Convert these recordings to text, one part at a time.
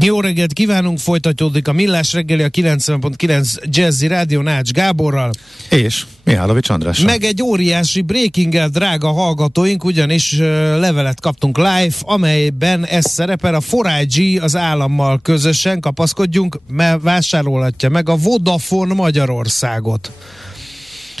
Jó reggelt kívánunk, folytatódik a Millás reggeli a 90.9 Jazzy Rádió Nács Gáborral. És Mihálovics András. Meg egy óriási breaking drága hallgatóink, ugyanis uh, levelet kaptunk live, amelyben ez szerepel a 4 az állammal közösen, kapaszkodjunk, mert vásárolhatja meg a Vodafone Magyarországot.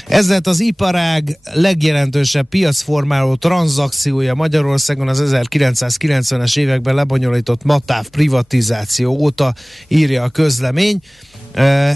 Ez lett az iparág legjelentősebb piacformáló tranzakciója Magyarországon az 1990-es években lebonyolított matáv privatizáció óta írja a közlemény.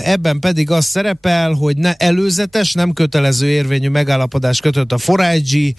Ebben pedig az szerepel, hogy ne előzetes, nem kötelező érvényű megállapodás kötött a Forágyi,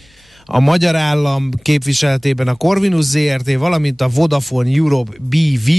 a magyar állam képviseletében a Corvinus ZRT, valamint a Vodafone Europe BV,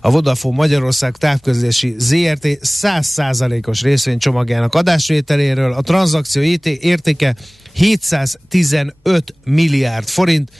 a Vodafone Magyarország távközlési ZRT 100%-os részvénycsomagjának adásvételéről. A tranzakció értéke 715 milliárd forint.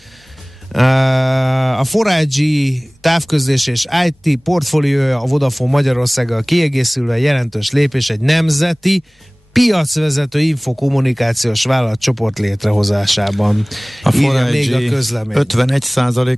A Forágyi távközlés és IT portfóliója a Vodafone Magyarországgal kiegészülve jelentős lépés egy nemzeti piacvezető infokommunikációs vállalatcsoport létrehozásában. A még a közlemény. 51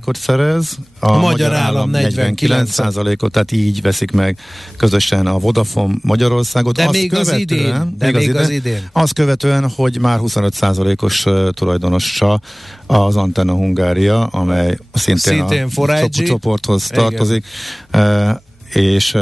ot szerez, a, a Magyar Állam 49 ot tehát így veszik meg közösen a Vodafone Magyarországot. De azt még az idén. De még, az, idén, az idén. Azt követően, hogy már 25 os tulajdonosa az Antenna Hungária, amely szintén, szintén a csoporthoz tartozik. Uh, és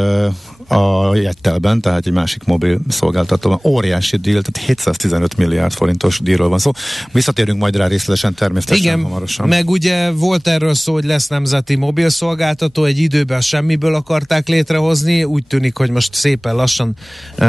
a Jettelben, tehát egy másik mobil szolgáltatóban. Óriási díl, tehát 715 milliárd forintos dílról van szó. Visszatérünk majd rá részletesen természetesen Igen, hamarosan. meg ugye volt erről szó, hogy lesz nemzeti mobil szolgáltató, egy időben semmiből akarták létrehozni, úgy tűnik, hogy most szépen lassan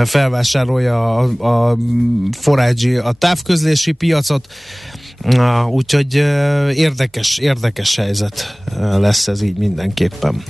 felvásárolja a, a Forágyi a távközlési piacot. Úgyhogy érdekes, érdekes helyzet lesz ez így mindenképpen.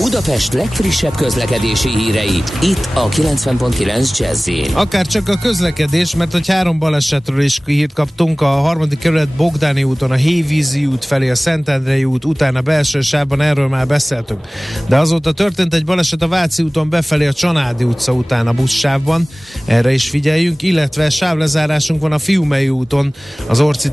Budapest legfrissebb közlekedési hírei, itt a 90.9 jazz Akár csak a közlekedés, mert hogy három balesetről is hírt kaptunk, a harmadik kerület Bogdáni úton, a Hévízi út felé, a Szentendrei út, utána belső sávban, erről már beszéltünk. De azóta történt egy baleset a Váci úton befelé a Csanádi utca után a buszsávban, erre is figyeljünk, illetve sávlezárásunk van a Fiumei úton, az Orci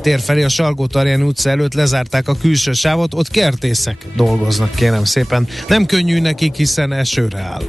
tér felé, a salgó utca előtt lezárták a külső sávot, ott kertészek dolgoznak, kérem szépen. Nem könnyű nekik, hiszen esőre áll.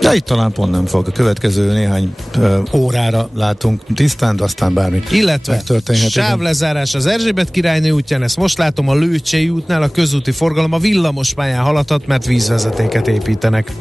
De itt talán pont nem fog. A következő néhány ö, órára látunk tisztán, de aztán bármi Illetve sávlezárás az Erzsébet királynő útján, ezt most látom a Lőcsei útnál, a közúti forgalom a villamos pályán haladhat, mert vízvezetéket építenek.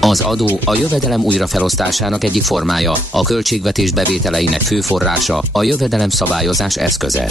Az adó a jövedelem újrafelosztásának egyik formája, a költségvetés bevételeinek fő forrása, a jövedelem szabályozás eszköze.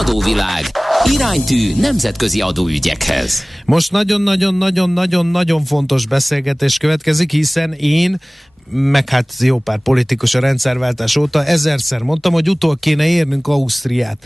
Adóvilág. Iránytű nemzetközi adóügyekhez. Most nagyon-nagyon-nagyon-nagyon-nagyon fontos beszélgetés következik, hiszen én meg hát jó pár politikus a rendszerváltás óta, ezerszer mondtam, hogy utol kéne érnünk Ausztriát.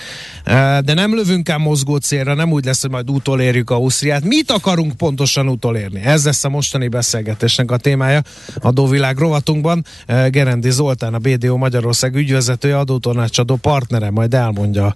De nem lövünk ám mozgó célra, nem úgy lesz, hogy majd utolérjük Ausztriát. Mit akarunk pontosan utolérni? Ez lesz a mostani beszélgetésnek a témája a Dóvilág rovatunkban. Gerendi Zoltán, a BDO Magyarország ügyvezetője, adótanácsadó partnere, majd elmondja,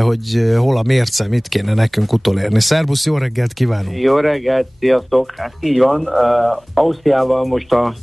hogy hol a mérce, mit kéne nekünk utolérni. Szerbusz, jó reggelt kívánunk! Jó reggelt, sziasztok! Hát így van, uh, Ausztriával most a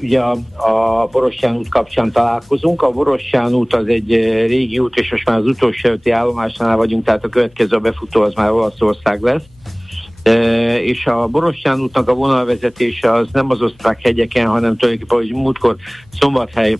ugye a, a Borostyán út kapcsán találkozunk. A Borostyán út az egy régi út, és most már az utolsó előtti állomásnál vagyunk, tehát a következő a befutó az már Olaszország lesz. E, és a Borostyán útnak a vonalvezetése az nem az osztrák hegyeken, hanem tulajdonképpen, hogy múltkor Szombathely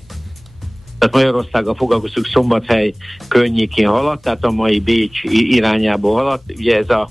tehát Magyarországgal foglalkoztuk Szombathely környékén haladt, tehát a mai Bécs irányából haladt. Ugye ez a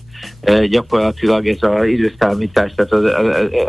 gyakorlatilag ez az időszámítás, tehát az,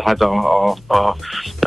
hát a, a, a,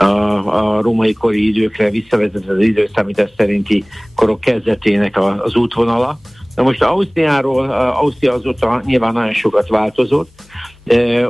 a, a római kori időkre visszavezet az időszámítás szerinti korok kezdetének az útvonala. Na most Ausztriáról, Ausztria azóta nyilván nagyon sokat változott,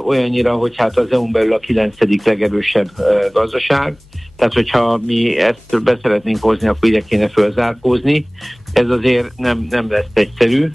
olyannyira, hogy hát az EU-n belül a kilencedik legerősebb gazdaság, tehát hogyha mi ezt beszeretnénk hozni, akkor ide kéne fölzárkózni. Ez azért nem, nem lesz egyszerű,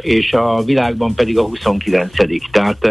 és a világban pedig a 29 Tehát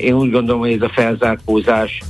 én úgy gondolom, hogy ez a felzárkózás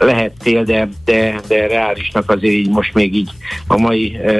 lehet cél, de, de, de reálisnak azért így most még így a mai e,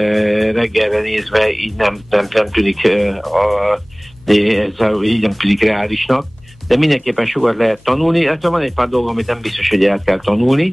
reggelre nézve így nem, nem, nem tűnik e, a, ez így nem tűnik reálisnak de mindenképpen sokat lehet tanulni. Hát van egy pár dolog, amit nem biztos, hogy el kell tanulni.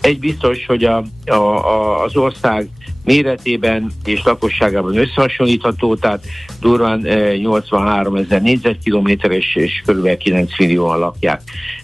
Egy biztos, hogy a, a, a, az ország méretében és lakosságában összehasonlítható, tehát durván 83 ezer négyzetkilométer és, és kb. 9 millióan lakják.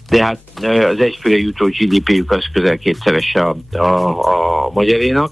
De hát az egyfőre jutó GDP-jük az közel kétszerese a, a, a magyarénak.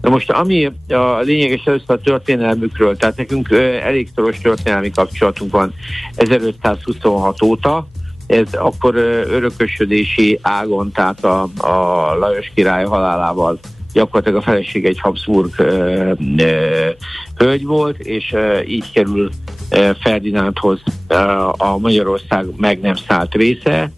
Na most ami a lényeges először a történelmükről, tehát nekünk elég szoros történelmi kapcsolatunk van 1526 óta, ez akkor örökösödési ágon, tehát a, a Lajos király halálával gyakorlatilag a feleség egy Habsburg ö, ö, hölgy volt, és ö, így kerül ö, Ferdinándhoz ö, a Magyarország meg nem szállt része,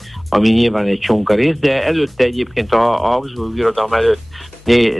ami nyilván egy csonka rész, de előtte egyébként a, a Habsburg irodalom előtt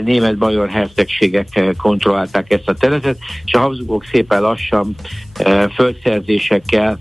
német-bajor hercegségek kontrollálták ezt a területet, és a Habsburgok szépen lassan ö, földszerzésekkel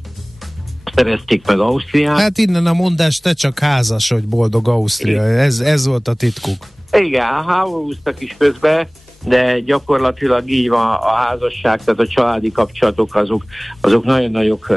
szerezték meg Ausztriát. Hát innen a mondás, te csak házas, hogy boldog Ausztria. Ez, ez volt a titkuk. Igen, háborúztak is közben, de gyakorlatilag így van a házasság, tehát a családi kapcsolatok azok, azok nagyon nagyok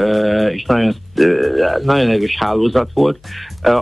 és nagyon, nagyon erős hálózat volt.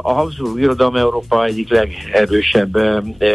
A Habsburg Irodalom Európa egyik legerősebb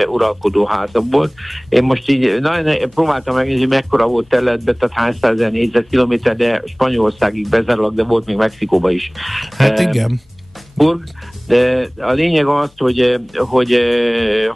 uralkodó háza volt. Én most így nagyon próbáltam megnézni, mekkora volt területbe, tehát hány százezer négyzetkilométer, de Spanyolországig bezárulak, de volt még Mexikóba is. Hát igen. De a lényeg az, hogy, hogy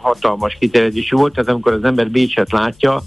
hatalmas kiterjedésű volt, tehát amikor az ember Bécset látja,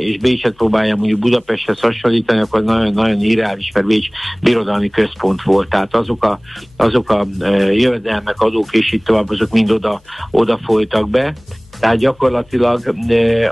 és Bécset próbálja mondjuk Budapesthez hasonlítani, akkor nagyon-nagyon irreális, mert Bécs birodalmi központ volt, tehát azok a, azok a jövedelmek, adók és itt tovább, azok mind oda, oda folytak be, tehát gyakorlatilag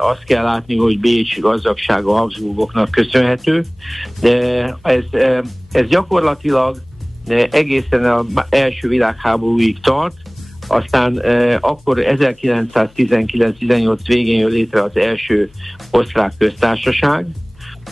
azt kell látni, hogy Bécs gazdagsága Habsburgoknak köszönhető, de ez, ez gyakorlatilag egészen az első világháborúig tart, aztán eh, akkor 1919-18 végén jön létre az első osztrák köztársaság,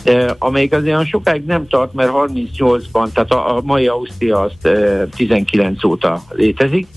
eh, amelyik azért olyan sokáig nem tart, mert 38-ban, tehát a, a mai Ausztria azt eh, 19 óta létezik,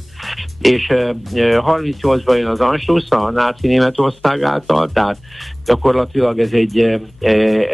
és eh, 38-ban jön az Anschluss a náci Németország által, tehát gyakorlatilag ez egy,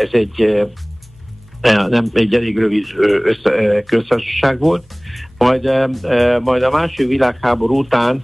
ez egy nem egy elég rövid össze, köztársaság volt. Majd, majd a második világháború után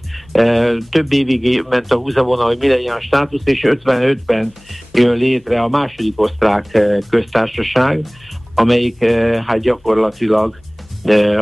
több évig ment a húzavona, hogy mi legyen a státusz, és 55-ben jön létre a második osztrák köztársaság, amelyik hát gyakorlatilag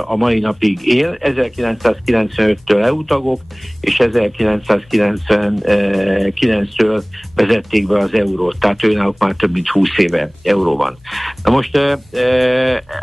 a mai napig él. 1995-től EU tagok, és 1999-től vezették be az eurót, tehát őnáluk már több mint 20 éve euró van. Na most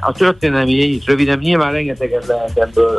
a történelmi ennyit röviden, nyilván rengeteget lehet ebből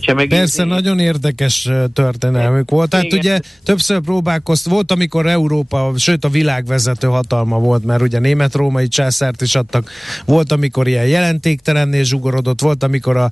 csemegíteni. Persze, nagyon érdekes történelmük volt. Tehát Igen. ugye többször próbálkozt, volt, amikor Európa, sőt a világ vezető hatalma volt, mert ugye német-római császárt is adtak, volt, amikor ilyen jelentéktelenné zsugorodott, volt, amikor amikor a,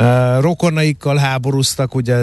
a rokonaikkal háborúztak, ugye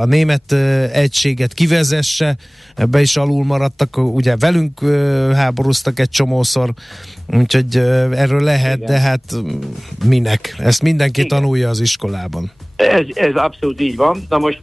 a német egységet kivezesse, ebbe is alul maradtak, ugye velünk háborúztak egy csomószor, úgyhogy erről lehet, Igen. de hát minek? Ezt mindenki Igen. tanulja az iskolában. Ez, ez abszolút így van. Na most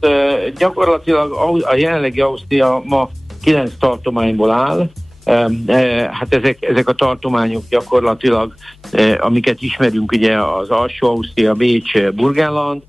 gyakorlatilag a jelenlegi Ausztria ma kilenc tartományból áll, hát ezek, ezek a tartományok gyakorlatilag, e, amiket ismerünk, ugye az Alsó Ausztria, Bécs, Burgenland,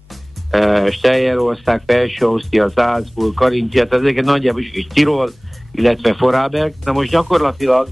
e, Steierország, Felső Ausztria, Salzburg, Karintia, tehát ezeket nagyjából is Tirol, illetve Forarberg. Na most gyakorlatilag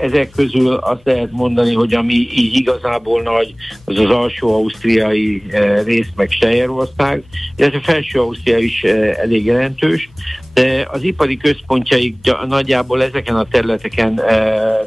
ezek közül azt lehet mondani, hogy ami így igazából nagy, az az alsó ausztriai rész, meg Steierország, illetve felső Ausztria is elég jelentős, de az ipari központjaik nagyjából ezeken a területeken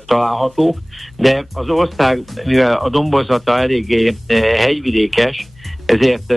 találhatók, de az ország, mivel a dombozata eléggé hegyvidékes, ezért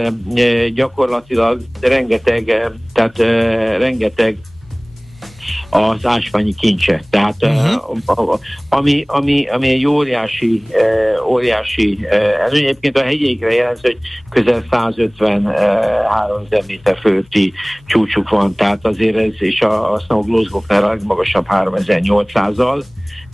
gyakorlatilag rengeteg, tehát rengeteg az ásványi kincse. Tehát uh-huh. ami, ami, ami egy óriási, óriási előny. Egyébként a hegyeikre jelent, hogy közel 153 ezer méter fölötti csúcsuk van, tehát azért ez, és a, a Glózgoknál a legmagasabb 3800-al,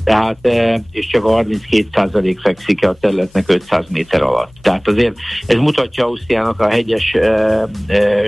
tehát, és csak 32% fekszik a területnek 500 méter alatt. Tehát azért ez mutatja Ausztriának a hegyes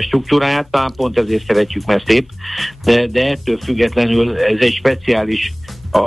struktúráját, talán pont ezért szeretjük, mert szép, de, ettől függetlenül ez egy speciális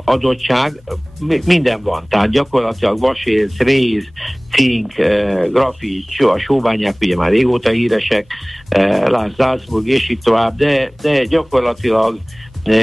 adottság, minden van, tehát gyakorlatilag vasérc, réz, cink, grafit, a sóbányák ugye már régóta híresek, Lász Salzburg és itt tovább, de, de gyakorlatilag e,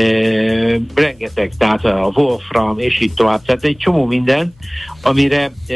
rengeteg, tehát a Wolfram és így tovább, tehát egy csomó minden, amire e,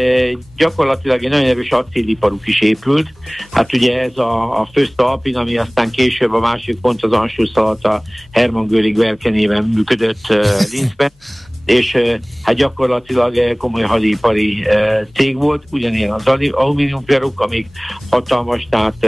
gyakorlatilag egy nagyon erős acéliparuk is épült. Hát ugye ez a, a Föst Alpin, ami aztán később a másik pont az Anschluss alatt a Hermann Göring verkenéven működött e, Linzben, és hát gyakorlatilag komoly hadipari cég volt, ugyanilyen az alumíniumperuk, amik hatalmas, tehát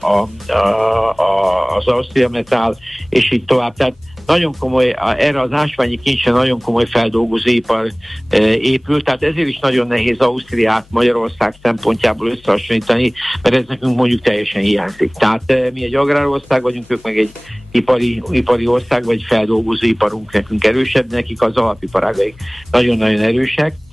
a, a, a, az Austria Metall, és így tovább. Tehát nagyon komoly, erre az ásványi kincsre nagyon komoly feldolgozóipar e, épült, tehát ezért is nagyon nehéz Ausztriát Magyarország szempontjából összehasonlítani, mert ez nekünk mondjuk teljesen hiányzik. Tehát e, mi egy agrárország vagyunk, ők meg egy ipari, ipari ország, vagy feldolgozóiparunk nekünk erősebb, nekik az alapiparágaik nagyon-nagyon erősek.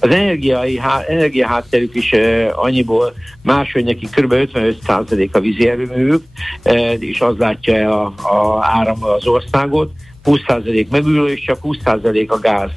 Az energiai, energiahátterük is uh, annyiból más, hogy neki kb. 55% a vízi erőművük, és az látja el a, a áram az országot, 20% megújuló, és csak 20% a gáz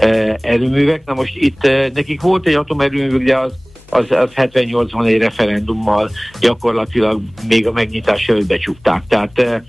uh, erőművek. Na most itt nekik volt egy atomerőművük, de az az, az 78-ban egy referendummal gyakorlatilag még a megnyitás előtt becsukták. Tehát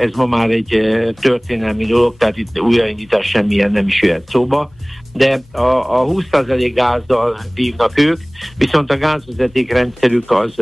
ez ma már egy történelmi dolog, tehát itt újraindítás semmilyen nem is jöhet szóba de a, a 20% gázzal vívnak ők, viszont a gázvezeték rendszerük az,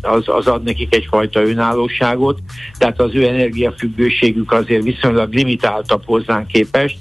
az, az ad nekik egyfajta önállóságot, tehát az ő energiafüggőségük azért viszonylag limitáltabb hozzánk képest,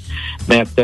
mert,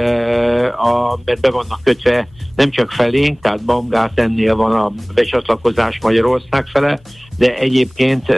a, mert be vannak kötve nem csak felénk, tehát Bamgát ennél van a becsatlakozás Magyarország fele, de egyébként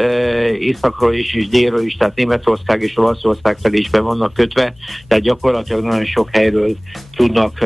északról is és délről is, tehát Németország és Olaszország felé is be vannak kötve, tehát gyakorlatilag nagyon sok helyről tudnak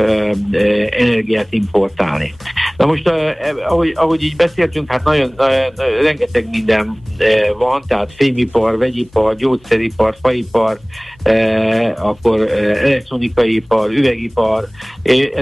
energiát importálni. Na most, ahogy, ahogy így beszéltünk, hát nagyon rengeteg minden van, tehát fémipar, vegyipar, gyógyszeripar, faipar, akkor elektronikai ipar, üvegipar,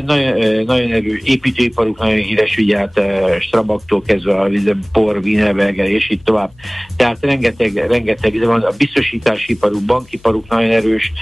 nagyon, nagyon erős építőiparuk, nagyon híres, ugye hát Strabaktól kezdve a por, Wienerberger és így tovább. Tehát rengeteg, rengeteg, de van a biztosítási iparuk, bankiparuk nagyon erős,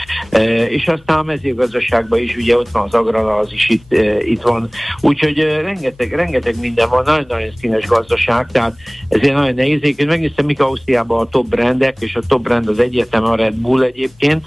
és aztán a mezőgazdaságban is ugye ott van az agrara, az is itt, itt van. Úgyhogy rengeteg, rengeteg minden van, nagyon-nagyon színes gazdaság, tehát ezért nagyon nehéz. Én megnéztem, mik Ausztriában a top brandek, és a top brand az egyértelműen a Red Bull egyébként,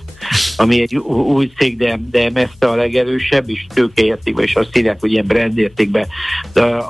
ami egy új cég, de, de messze a legerősebb, és tőkeértékben, és azt írják, hogy ilyen brandértékben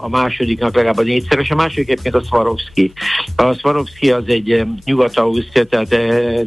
a másodiknak legalább a négyszeres, a második egyébként a Swarovski. A Swarovski az egy nyugat-ausztria, tehát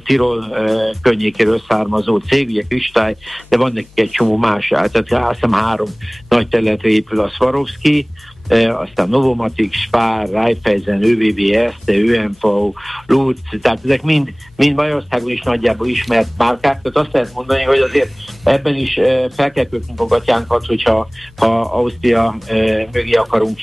Tirol környékéről származó cég, ugye kristály, de van nekik egy csomó más, tehát azt hiszem három nagy területre épül a Swarovski, e, aztán Novomatic, Spár, Raiffeisen, ÖVB, Este, ÖMV, Lutz, tehát ezek mind, mind Magyarországon is nagyjából ismert márkák, tehát azt lehet mondani, hogy azért ebben is e, fel kell kötnünk a gatyánkat, hogyha ha Ausztria e, mögé akarunk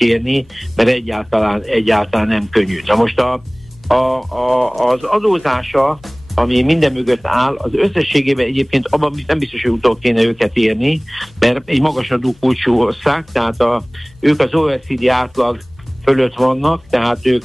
érni, mert egyáltalán, egyáltalán nem könnyű. Na most a, a, a, az adózása ami minden mögött áll, az összességében egyébként abban nem biztos, hogy utol kéne őket érni, mert egy magasadó kulcsú ország, tehát a, ők az OECD átlag fölött vannak, tehát ők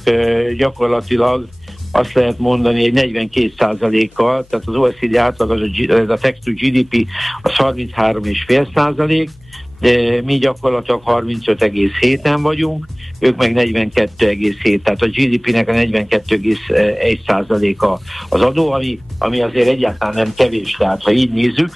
gyakorlatilag azt lehet mondani, egy 42 kal tehát az OECD átlag, az a, ez a text to GDP, az 33,5 százalék, de mi gyakorlatilag 35,7-en vagyunk, ők meg 42,7, tehát a GDP-nek a 42,1 a az adó, ami, ami azért egyáltalán nem kevés, tehát ha így nézzük,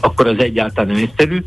akkor az egyáltalán nem egyszerű.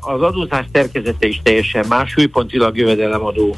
Az adózás terkezete is teljesen más, súlypontilag jövedelemadó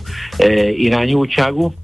irányultságú,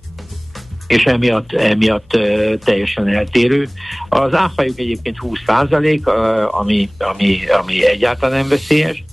és emiatt, emiatt teljesen eltérő. Az áfájuk egyébként 20 százalék, ami, ami, ami egyáltalán nem veszélyes,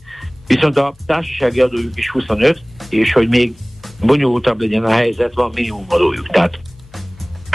viszont a társasági adójuk is 25, és hogy még bonyolultabb legyen a helyzet, van minimum adójuk. Tehát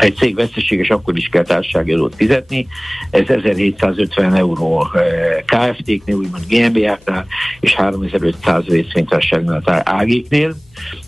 egy cég veszteséges, akkor is kell társasági adót fizetni. Ez 1750 euró eh, KFT-knél, úgymond GmbH-knál, és 3500 részvénytársaságnál, AG-knél.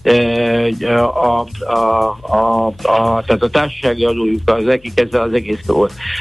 Eh, a, a, a, a, tehát a társasági adójuk, az ekik ezzel az egész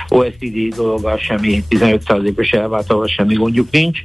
OECD dologgal semmi 15%-os elváltalval semmi gondjuk nincs.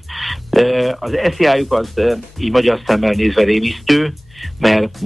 Eh, az SZI-juk az így magyar szemmel nézve rémisztő, mert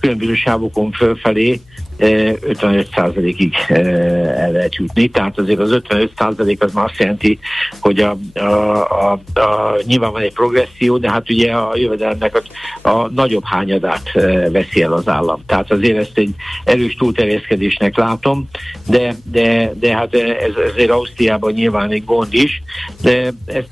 különböző sávokon fölfelé 55%-ig el lehet jutni, tehát azért az 55% az már azt jelenti, hogy a, a, a, a, nyilván van egy progresszió, de hát ugye a jövedelmek a, a nagyobb hányadát veszi el az állam. Tehát azért ezt egy erős túlterjeszkedésnek látom, de, de, de hát ez azért Ausztriában nyilván egy gond is, de ez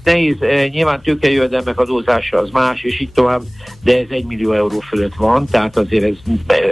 nehéz, nyilván tőkejövedelmek adózása az más, és így tovább, de ez egy millió euró fölött van, tehát azért ez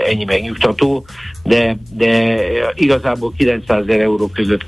ennyi megnyugtató, de, de igazából 900 ezer euró között,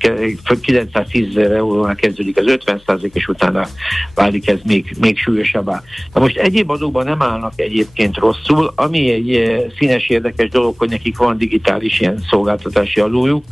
910 ezer eurónál kezdődik az 50 százalék, és utána válik ez még, még súlyosabbá. Na most egyéb adókban nem állnak egyébként rosszul, ami egy eh, színes érdekes dolog, hogy nekik van digitális ilyen szolgáltatási adójuk,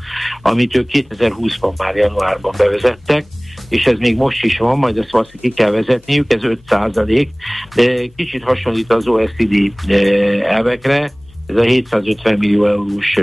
amit ők 2020-ban már januárban bevezettek, és ez még most is van, majd ezt valószínűleg ki kell vezetniük, ez 5 százalék, de kicsit hasonlít az OECD eh, elvekre, ez a 750 millió eurós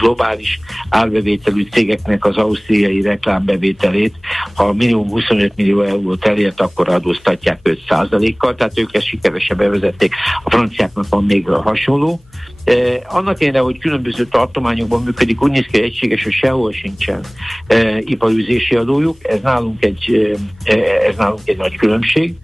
globális árbevételű cégeknek az ausztriai reklámbevételét, ha minimum 25 millió eurót elért, akkor adóztatják 5%-kal, tehát ők ezt sikeresen bevezették. A franciáknak van még hasonló. Eh, annak ellenére, hogy különböző tartományokban működik, úgy néz ki egységes, hogy sehol sincsen eh, iparűzési adójuk, ez nálunk egy, eh, ez nálunk egy nagy különbség,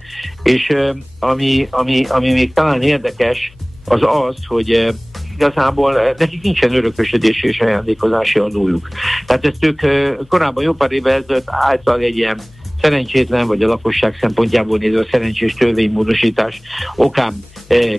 és eh, ami, ami, ami még talán érdekes, az az, hogy eh, igazából eh, nekik nincsen örökösödési és ajándékozási adójuk. Tehát ezt ők eh, korábban jó pár évvel ezelőtt által egy ilyen szerencsétlen, vagy a lakosság szempontjából nézve szerencsés törvénymódosítás okán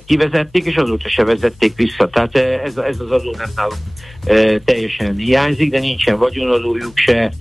kivezették, és azóta se vezették vissza. Tehát ez, ez az adó nem nálunk teljesen hiányzik, de nincsen vagyonadójuk se,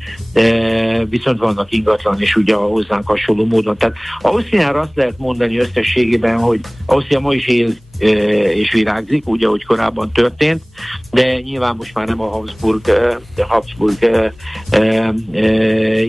viszont vannak ingatlan, és ugye a hozzánk hasonló módon. Tehát Ausztriára azt lehet mondani összességében, hogy Ausztria ma is él és virágzik, úgy, ahogy korábban történt, de nyilván most már nem a Habsburg, Habsburg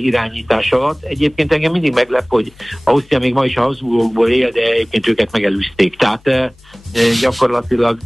irányítás alatt. Egyébként engem mindig meglep, hogy Ausztria még ma is a Habsburgokból él, de egyébként őket megelőzték. Tehát gyakorlatilag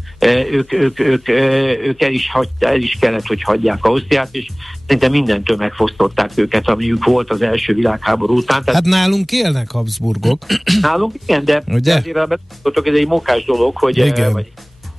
ők, ők, ők, ők el, is hagy, el is kellett, hogy hagyják Ausztriát, és szinte mindentől megfosztották őket, amiük volt az első világháború után. Tehát hát nálunk élnek Habsburgok. nálunk igen, de Ugye? azért ez egy mokás dolog, hogy, igen. Vagy,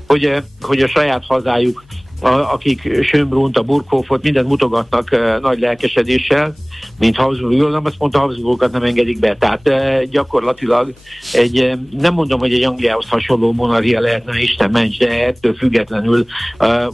hogy, hogy a saját hazájuk a, akik Schönbrunnt, a Burghofot, mindent mutogatnak uh, nagy lelkesedéssel, mint Habsburg, nem azt mondta, Habsburgokat nem engedik be. Tehát uh, gyakorlatilag egy, uh, nem mondom, hogy egy Angliához hasonló monarchia lehetne, Isten ments, de ettől függetlenül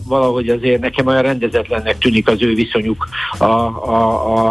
valahogy azért nekem olyan rendezetlennek tűnik az ő viszonyuk a, a, a,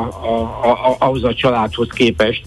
a, a, ahhoz a családhoz képest,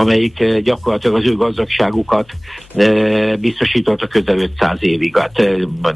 amelyik eh, gyakorlatilag az ő gazdagságukat eh, biztosította közel 500 évig, hát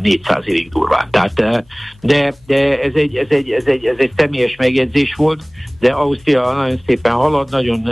400 eh, évig durván. Tehát, de, de ez, egy, ez, egy, ez, egy, ez egy személyes megjegyzés volt, de Ausztria nagyon szépen halad, nagyon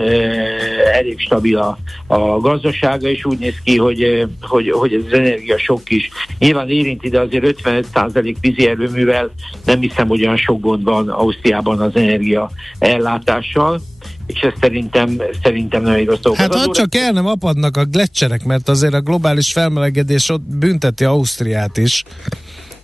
elég stabil a, a gazdasága, és úgy néz ki, hogy, hogy, hogy ez az energia sok is. Nyilván érinti, de azért 55% vízi erőművel nem hiszem, hogy olyan sok gond van Ausztriában az energia ellátással és ez szerintem, szerintem nagyon rossz dolog. Hát ha csak el nem apadnak a gletszerek, mert azért a globális felmelegedés ott bünteti Ausztriát is.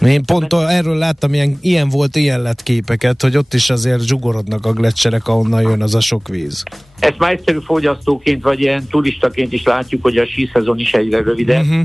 Én pont erről láttam ilyen, ilyen volt, ilyen lett képeket, hogy ott is azért zsugorodnak a gletszerek, ahonnan jön az a sok víz. Ezt már egyszerű fogyasztóként, vagy ilyen turistaként is látjuk, hogy a síszezon is egyre rövidebb. Uh-huh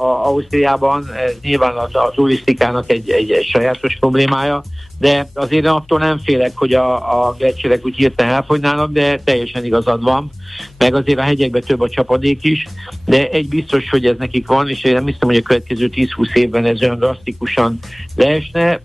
a Ausztriában. Ez nyilván a, a turisztikának egy, egy, egy sajátos problémája, de azért attól nem félek, hogy a, a gletszerek úgy hirtelen elfogynának, de teljesen igazad van, meg azért a hegyekben több a csapadék is, de egy biztos, hogy ez nekik van, és én nem hiszem, hogy a következő 10-20 évben ez olyan drasztikusan leesne,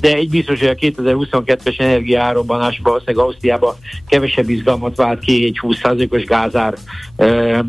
de egy biztos, hogy a 2022-es energiaárobbanás valószínűleg Ausztriában kevesebb izgalmat vált ki egy 20%-os gázár,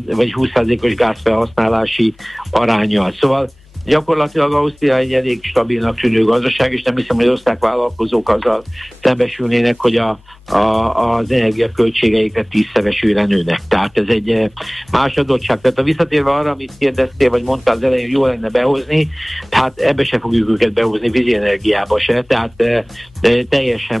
vagy 20%-os gázfelhasználási arányal. Szóval Gyakorlatilag Ausztria egy elég stabilnak tűnő gazdaság, és nem hiszem, hogy osztrák vállalkozók azzal szembesülnének, hogy a, a, az energiaköltségeikre tízszeresűre nőnek. Tehát ez egy eh, más adottság. Tehát a visszatérve arra, amit kérdeztél, vagy mondtál az elején, hogy jó lenne behozni, hát ebbe se fogjuk őket behozni, vízi energiába se, tehát eh, de teljesen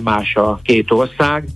más a két ország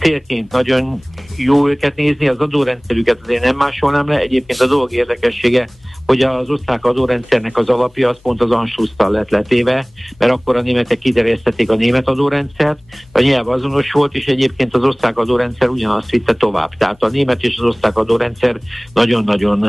célként nagyon jó őket nézni, az adórendszerüket azért nem másolnám le. Egyébként a dolog érdekessége, hogy az osztrák adórendszernek az alapja az pont az Anschlusszal lett letéve, mert akkor a németek kiterjesztették a német adórendszert, a nyelv azonos volt, és egyébként az osztrák adórendszer ugyanazt vitte tovább. Tehát a német és az osztrák adórendszer nagyon-nagyon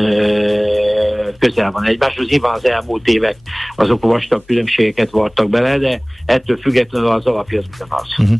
közel van egymáshoz. Nyilván az elmúlt évek azok vastag különbségeket vartak bele, de ettől függetlenül az alapja az ugyanaz. Uh-huh.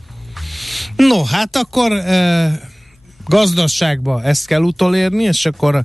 No, hát akkor e, gazdaságba ezt kell utolérni, és akkor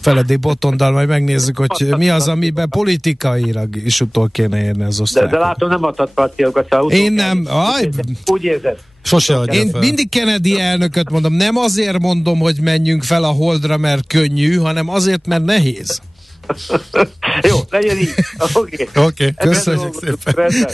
Feledi Botondal majd megnézzük, hogy mi az, amiben politikailag is utol kéne érni az osztályok. De, de látom, nem adhat frakciókat. Én nem. Aj, úgy érzed. Sose Én fel. mindig Kennedy elnököt mondom, nem azért mondom, hogy menjünk fel a holdra, mert könnyű, hanem azért, mert nehéz. Jó, legyen így. Oké, okay. okay. köszönjük szépen.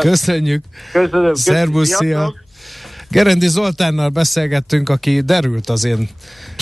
Köszönjük. Köszönöm. Szervusz, szia. Gerendi Zoltánnal beszélgettünk, aki derült az én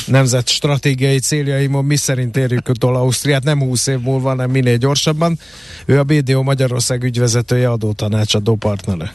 nemzet stratégiai céljaimon, mi szerint érjük utol Ausztriát, nem 20 év múlva, hanem minél gyorsabban. Ő a BDO Magyarország ügyvezetője, adótanácsadó partnere.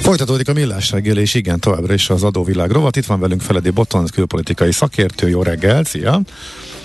Folytatódik a millás reggel, és igen, továbbra is az adóvilág rovat. Itt van velünk Feledi Botton, külpolitikai szakértő. Jó reggel, szia!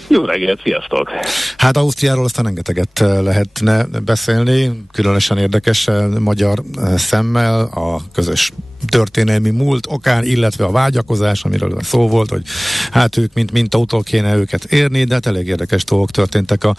Jó reggelt, sziasztok! Hát Ausztriáról aztán rengeteget eh, lehetne beszélni, különösen érdekes eh, magyar eh, szemmel a közös történelmi múlt okán, illetve a vágyakozás, amiről szó volt, hogy hát ők mint mintautól kéne őket érni, de hát elég érdekes dolgok történtek a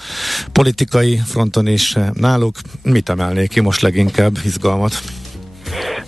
politikai fronton is náluk. Mit emelnék ki most leginkább izgalmat?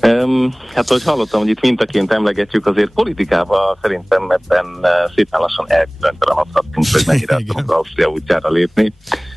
Um, hát, hogy hallottam, hogy itt mintaként emlegetjük, azért politikában szerintem ebben uh, szépen lassan elkülöntelenedhetünk, hogy mennyire tudunk Ausztria útjára lépni.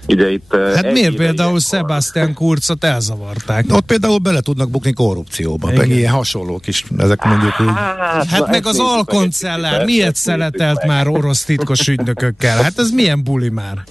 Ugye itt, uh, hát miért például Sebastian Kurzot elzavarták? Ott például bele tudnak bukni korrupcióba, meg ilyen hasonlók is, ezek mondjuk úgy. Hát, hát meg az alkoncellár, miért szeletelt már orosz titkos ügynökökkel? Hát ez milyen buli már?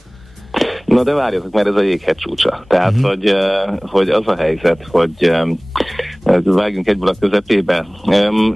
Na de várjatok, mert ez a jéghegy csúcsa. Tehát, uh-huh. hogy, hogy az a helyzet, hogy vágjunk egyből a közepébe.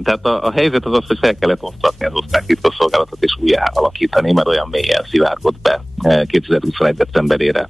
Tehát a, a helyzet az az, hogy fel kellett osztatni az osztrák titkosszolgálatot és újjá alakítani, mert olyan mélyen szivárgott be 2021. decemberére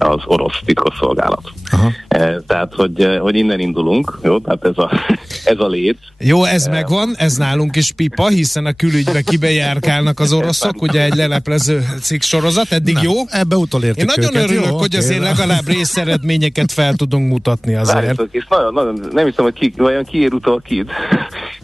az orosz titkosszolgálat. Aha. E, tehát, hogy, e, hogy innen indulunk, jó? Tehát ez a, ez a lét. Jó, ez e, megvan, ez nálunk is pipa, hiszen a külügybe kibejárkálnak az oroszok, ugye egy leleplező cikk sorozat, eddig Na, jó? Ebbe utolértük Én nagyon őket, örülök, jó, hogy azért legalább részeredményeket fel tudunk mutatni azért. Várjátok, és nagyon, nagyon, nem hiszem, hogy ki, vajon kiér utol kit,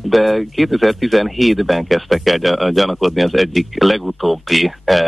de 2017-ben kezdtek el gyanakodni az egyik legutóbbi eh,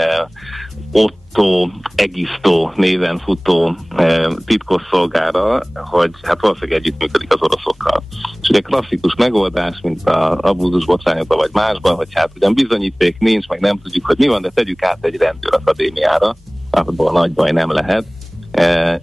Otto Egisto néven futó eh, titkosszolgára, hogy hát valószínűleg együttműködik az oroszokkal. És ugye klasszikus megoldás, mint a abúzus botrányokban vagy másban, hogy hát ugyan bizonyíték nincs, meg nem tudjuk, hogy mi van, de tegyük át egy rendőrakadémiára, abból nagy baj nem lehet E,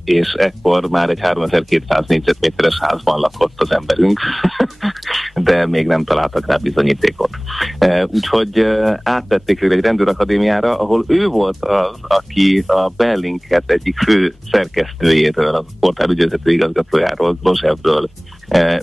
és ekkor már egy 3200 négyzetméteres házban lakott az emberünk, de még nem találtak rá bizonyítékot. E, úgyhogy e, áttették őt egy rendőrakadémiára, ahol ő volt az, aki a Berlinket egyik fő szerkesztőjéről, a portál ügyvezető igazgatójáról, Rozsevről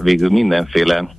végül mindenféle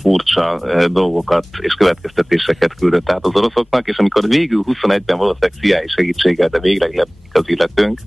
furcsa dolgokat és következtetéseket küldött át az oroszoknak, és amikor végül 21-ben valószínűleg CIA segítséggel, de végleg az illetőnk,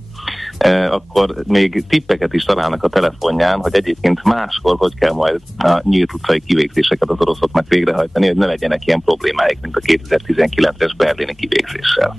akkor még tippeket is találnak a telefonján, hogy egyébként máskor hogy kell majd a nyílt utcai kivégzéseket az oroszoknak végrehajtani, hogy ne legyenek ilyen problémáik, mint a 2019-es berlini kivégzéssel.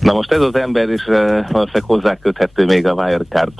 Na most ez az ember is valószínűleg hozzáköthető még a Wirecard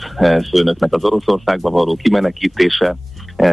főnöknek az Oroszországba való kimenekítése,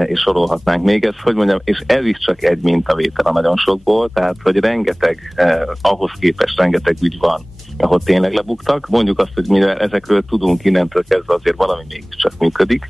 és sorolhatnánk még ezt, hogy mondjam, és ez is csak egy mintavétel a nagyon sokból, tehát hogy rengeteg, eh, ahhoz képest rengeteg ügy van, ahol tényleg lebuktak. Mondjuk azt, hogy mivel ezekről tudunk innentől kezdve azért valami mégiscsak működik,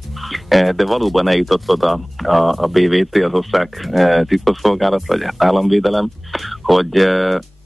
de valóban eljutott oda a, a BVT, az osztrák titkosszolgálat, vagy államvédelem, hogy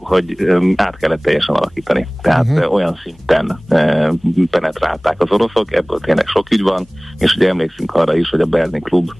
hogy át kellett teljesen alakítani. Tehát uh-huh. olyan szinten penetrálták az oroszok, ebből tényleg sok ügy van, és ugye emlékszünk arra is, hogy a Berni Klub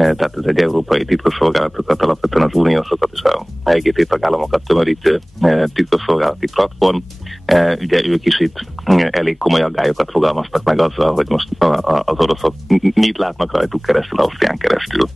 tehát ez egy európai titkosszolgálatokat, alapvetően az uniószokat és a EGT tagállamokat tömörítő titkosszolgálati platform. Ugye ők is itt elég komoly aggályokat fogalmaztak meg azzal, hogy most az oroszok mit látnak rajtuk keresztül, Ausztrián keresztül.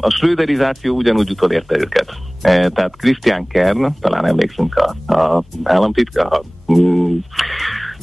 A schröderizáció ugyanúgy utolérte őket. Tehát Christian Kern, talán emlékszünk a, a államtitka, a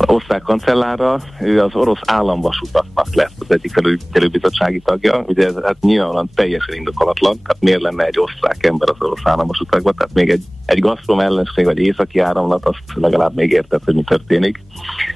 osztrák kancellára, ő az orosz államvasutaknak lesz az egyik felügyelőbizottsági tagja. Ugye ez hát nyilvánvalóan teljesen indokolatlan, tehát miért lenne egy osztrák ember az orosz államvasutakban, tehát még egy, egy Gazprom ellenség vagy északi áramlat, azt legalább még érted, hogy mi történik.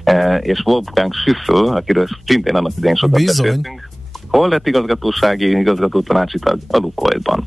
E, és Wolfgang Schüssel, akiről szintén annak idején sokat Bizony. beszéltünk, hol lett igazgatósági igazgató tanácsi tag? A Lukoilban.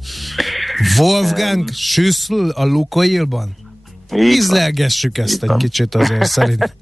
Wolfgang Schüssel a Lukoilban? Ízlelgessük ezt egy kicsit azért szerint.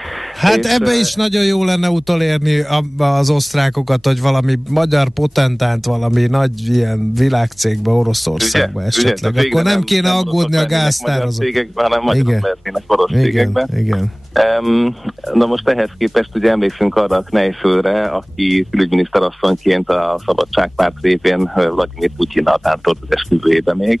Hát ebbe is nagyon jó lenne utolérni az osztrákokat, hogy valami magyar potentánt, valami nagy ilyen világcégbe, Oroszországba ugye, esetleg. Ugye, Akkor nem, nem kéne nem aggódni a gáztározók. hanem magyarok igen. lehetnének orosz igen, cégekben. Igen. Um, na most ehhez képest ugye emlékszünk arra a Knejfölre, aki külügyminiszterasszonyként a Szabadságpárt répén Vladimir Putyinnal tántolt az esküvőjébe még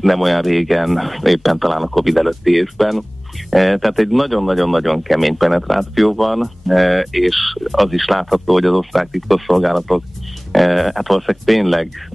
nem olyan régen, éppen talán a Covid előtti évben. E, tehát egy nagyon-nagyon-nagyon kemény penetráció van, e, és az is látható, hogy az osztrák titkosszolgálatok hát valószínűleg tényleg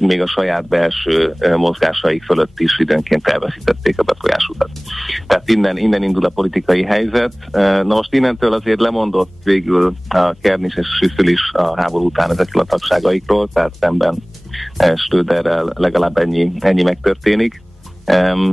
még a saját belső mozgásaik fölött is időnként elveszítették a befolyásukat. Tehát innen, innen indul a politikai helyzet. Na most innentől azért lemondott végül a Kernis és Süszül is a háború után ezekkel a tagságaikról, tehát szemben Stöderrel legalább ennyi, ennyi megtörténik.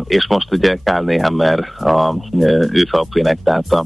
És most ugye Karl Nehammer a ő tehát a,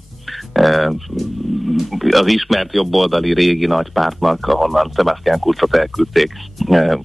az ismert jobboldali régi nagy pártnak, ahonnan Sebastian Kurzot elküldték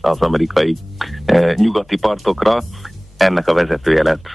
az amerikai nyugati partokra, ennek a vezetője lett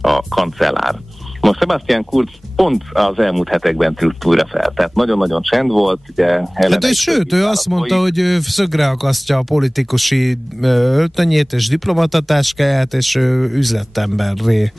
a kancellár. Most Sebastian Kurz pont az elmúlt hetekben tűrt újra fel, tehát nagyon-nagyon csend volt. Ugye, hát és sőt, ő azt mondta, hogy ő szögre akasztja a politikusi öltönyét és diplomatatáskáját, és ő üzletemberré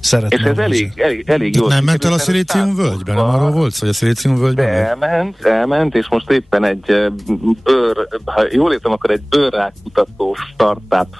szeretne. És ez elég, elég, elég jó. Nem ment el a Szilícium völgyben, nem arról volt hogy a Szilícium völgyben? Elment, elment, és most éppen egy bőr, ha jól értem, akkor egy bőrrák kutató startup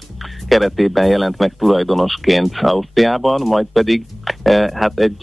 keretében jelent meg tulajdonosként Ausztriában, majd pedig hát egy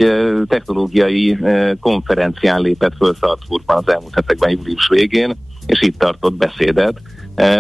technológiai konferencián lépett föl Salzburgban az elmúlt hetekben július végén, és itt tartott beszédet.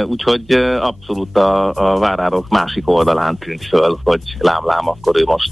Úgyhogy abszolút a, a várárok másik oldalán tűnt föl, hogy lám-lám, akkor ő most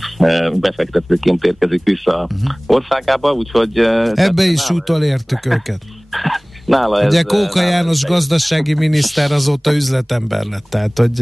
befektetőként érkezik vissza uh-huh. országába, úgyhogy... Ebbe is utolértük őket. Nála Ugye ez, Kóka János gazdasági miniszter azóta üzletember lett, tehát hogy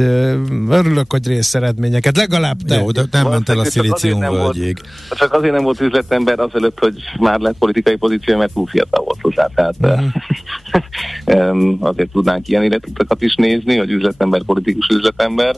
örülök, hogy részeredményeket, legalább te. Jó, de nem ment el a szilícium völgyig. Csak azért nem volt üzletember azelőtt, hogy már lett politikai pozíció, mert túl fiatal volt hozzá, tehát uh-huh. azért tudnánk ilyen életutakat is nézni, hogy üzletember, politikus üzletember.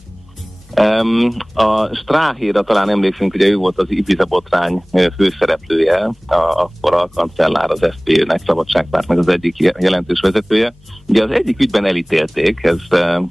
Um, a Stráhéra talán emlékszünk, hogy ő volt az Ibiza botrány főszereplője, a, akkor a kancellár az SZP-nek, Szabadságpártnak az egyik jelentős vezetője. Ugye az egyik ügyben elítélték, ez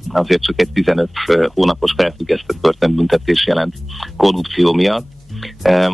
azért csak egy 15 hónapos felfüggesztett börtönbüntetés jelent korrupció miatt,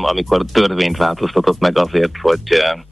amikor törvényt változtatott meg azért, hogy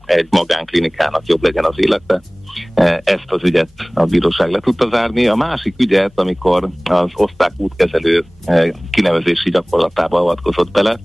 egy magánklinikának jobb legyen az élete. Ezt az ügyet a bíróság le tudta zárni. A másik ügyet, amikor az oszták útkezelő kinevezési gyakorlatába avatkozott bele,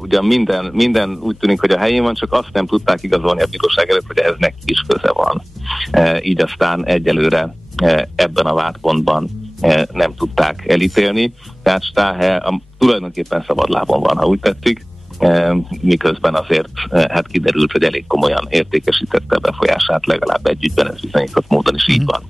ugyan minden, minden úgy tűnik, hogy a helyén van, csak azt nem tudták igazolni a bíróság előtt, hogy ez neki is köze van. Így aztán egyelőre ebben a vádpontban nem tudták elítélni. Tehát Stáhe tulajdonképpen szabadlábon van, ha úgy tetszik, miközben azért hát kiderült, hogy elég komolyan értékesítette a befolyását, legalább együttben ez bizonyított módon is így mhm. van.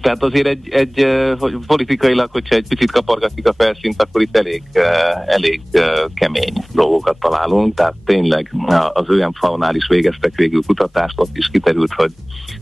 Tehát azért egy, egy hogy politikailag, hogyha egy picit kapargatjuk a felszínt, akkor itt elég, uh, elég uh, kemény dolgokat találunk, tehát tényleg az faunál is végeztek végül kutatást, ott is kiterült, hogy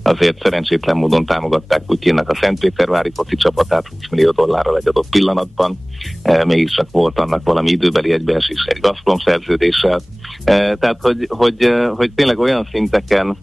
azért szerencsétlen módon támogatták Putyinnak a Szentpétervári foci csapatát 20 millió dollárral egy adott pillanatban, uh, mégiscsak volt annak valami időbeli egybeesés egy Gazprom szerződéssel, tehát hogy, hogy, hogy tényleg olyan szinteken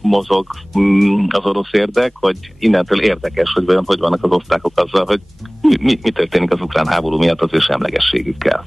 mozog mm, az orosz érdek, hogy innentől érdekes, hogy vajon hogy vannak az osztályok azzal, hogy mi, mi történik az ukrán háború miatt az ő semlegességükkel.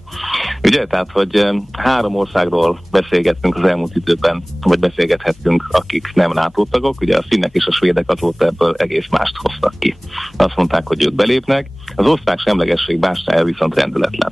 Ugye, tehát, hogy három országról beszélgettünk az elmúlt időben, vagy beszélgethettünk, akik nem NATO tagok, ugye a finnek és a svédek azóta ebből egész mást hoztak ki. Azt mondták, hogy ők belépnek, az osztrák semlegesség bástája viszont rendületlen.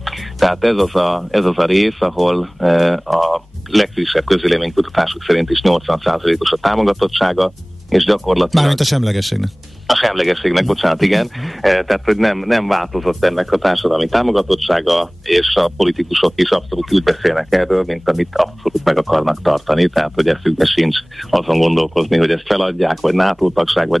Tehát ez az a, ez az a rész, ahol e, a legfrissebb közvéleménykutatások szerint is 80%-os a támogatottsága, és gyakorlatilag... Mármint a semlegességnek. A semlegességnek, bocsánat, igen. E, tehát, hogy nem, nem változott ennek a társadalmi támogatottsága, és a politikusok is abszolút úgy beszélnek erről, mint amit abszolút meg akarnak tartani, tehát, hogy eszükbe sincs azon gondolkozni, hogy ezt feladják, vagy NATO vagy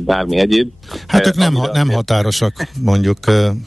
bármi egyéb. Hát ők e, nem, ha, nem határosak, mondjuk,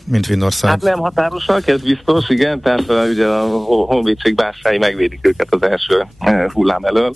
mint Finnország. Hát nem határosak, ez biztos, igen, tehát ugye a honvédség bársái megvédik őket az első hullám elől,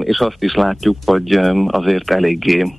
és azt is látjuk, hogy azért eléggé,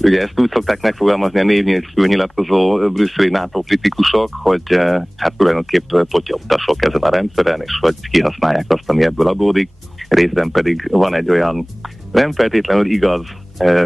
ugye ezt úgy szokták megfogalmazni a név nélkül nyilatkozó brüsszeli NATO kritikusok, hogy eh, hát tulajdonképp potyautasok ezen a rendszeren, és hogy kihasználják azt, ami ebből adódik. Részben pedig van egy olyan nem feltétlenül igaz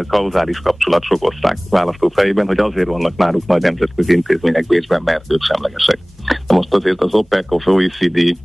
kauzális kapcsolat sok osztrák választó fejében, hogy azért vannak náluk nagy nemzetközi intézmények Bécsben, mert ők semlegesek. Na most azért az OPEC, az OECD,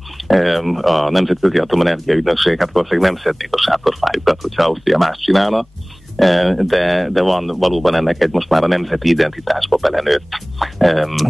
a Nemzetközi Atomenergia Ügynökség, hát valószínűleg nem szednék a sátorfájukat, hogyha Ausztria más csinálna, de, de van valóban ennek egy most már a nemzeti identitásba belenőtt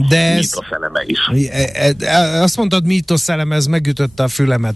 de ez, eleme is. Azt mondtad, eleme, ez megütötte a fülemet,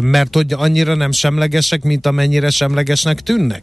mert hogy annyira nem semlegesek, mint amennyire semlegesnek tűnnek?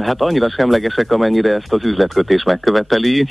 Hát annyira semlegesek, amennyire ezt az üzletkötés megköveteli,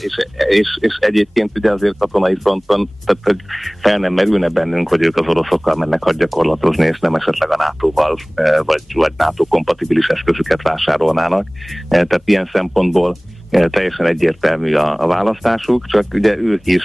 és, és, és egyébként ugye azért katonai fronton tehát, hogy fel nem merülne bennünk, hogy ők az oroszokkal mennek hadgyakorlatozni, és nem esetleg a NATO-val vagy, vagy NATO kompatibilis eszközöket vásárolnának. Tehát ilyen szempontból teljesen egyértelmű a, a választásuk, csak ugye ők is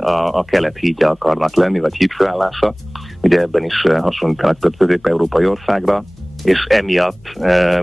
a, a kelet hídja akarnak lenni, vagy hídfőállása. Ugye ebben is hasonlítanak több közép-európai országra, és emiatt e,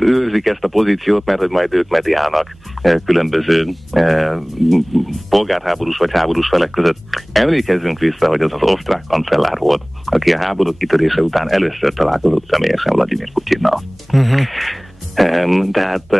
őrzik ezt a pozíciót, mert hogy majd ők mediálnak e, különböző e, polgárháborús vagy háborús felek között. Emlékezzünk vissza, hogy az az osztrák kancellár volt, aki a háború kitörése után először találkozott személyesen Vladimir Putyinnal. Uh-huh. Tehát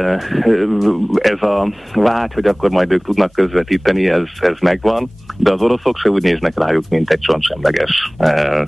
ez a vágy, hogy akkor majd ők tudnak közvetíteni, ez, ez megvan, de az oroszok se úgy néznek rájuk, mint egy csontsemleges e,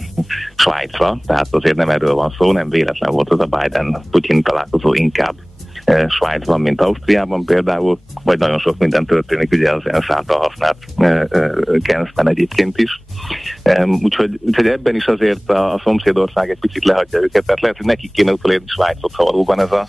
Svájcra, tehát azért nem erről van szó, nem véletlen volt az a Biden-Putyin találkozó inkább Svájcban, mint Ausztriában például, vagy nagyon sok minden történik ugye az ENSZ által használt e, e, egyébként is. Úgyhogy, úgyhogy ebben is azért a, a szomszédország egy picit lehagyja őket, tehát lehet, hogy nekik kéne utolérni Svájcot, ha valóban ez a...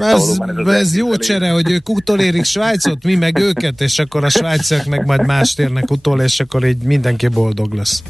ez, ez, ez jó csere, hogy ők utolérik Svájcot, mi meg őket, és akkor a svájciak meg majd más térnek utol, és akkor így mindenki boldog lesz.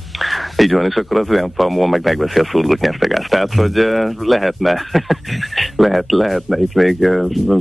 Így van, és akkor az olyan falmól meg megveszi a szurdut nyertegást. Tehát, hogy lehetne, lehet, lehetne itt még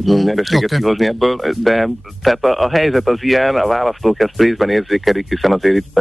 nyereséget okay. kihozni ebből, de tehát a, a helyzet az ilyen, a választók ezt részben érzékelik, hiszen azért itt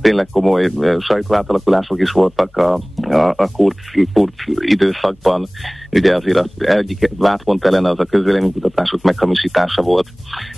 tényleg komoly sajtóátalakulások is voltak a, a, a kurt, kurt időszakban. Ugye azért az egyik vádpont ellene az a közvéleménykutatások meghamisítása volt.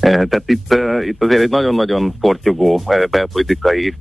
Tehát itt, itt azért egy nagyon-nagyon portyogó belpolitikai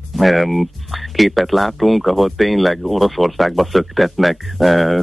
képet látunk, ahol tényleg Oroszországba szöktetnek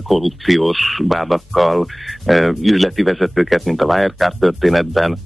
korrupciós vádakkal üzleti vezetőket, mint a Wirecard történetben,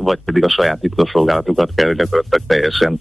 vagy pedig a saját titkosszolgálatukat kell gyakorlatilag teljesen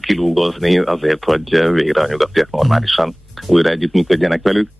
kilúgozni azért, hogy végre a nyugatiak normálisan újra együttműködjenek velük.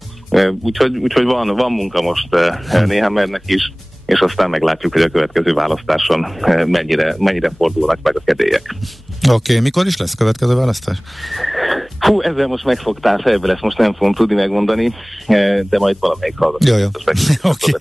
Úgyhogy, úgyhogy van, van munka most Néhámernek is, és aztán meglátjuk, hogy a következő választáson mennyire, mennyire fordulnak meg a kedélyek. Oké, okay, mikor is lesz következő választás? Hú, ezzel most megfogtál, fejbe lesz, most nem fogom tudni megmondani, de majd valamelyik hallgató. Jó, jó. Oké,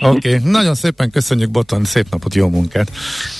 okay. Nagyon szépen köszönjük, Botond, szép napot, jó munkát.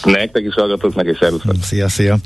Nektek is hallgatok meg, és szervusztok. Szia, szia.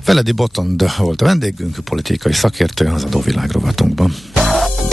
Feledi Botond volt a vendégünk, politikai szakértő az adóvilág rovatunkban.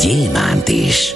gyémánt is.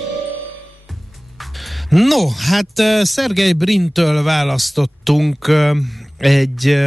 No, hát uh, Szergej Brintől választottunk uh, egy,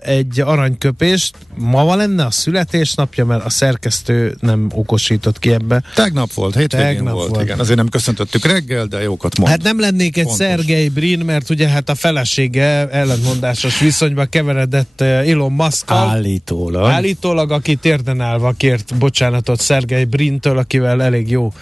egy aranyköpést. Ma van lenne a születésnapja, mert a szerkesztő nem okosított ki ebbe. Tegnap volt, hétvégén Tegnap volt, volt, igen. Azért nem köszöntöttük reggel, de jókat mond. Hát nem lennék egy Pontos. Szergej Brin, mert ugye hát a felesége ellentmondásos viszonyba keveredett Elon musk Állítólag. Állítólag, aki térden állva kért bocsánatot Szergej Brintől, akivel elég jó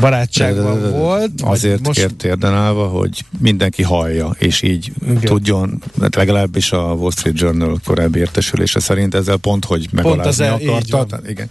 barátságban volt. Azért most... kért térden állva, hogy mindenki hallja, és így igen. tudjon, hát legalábbis a a Wall Street Journal korábbi értesülése szerint ezzel pont, hogy megalázni pont akarta. Tehát, igen.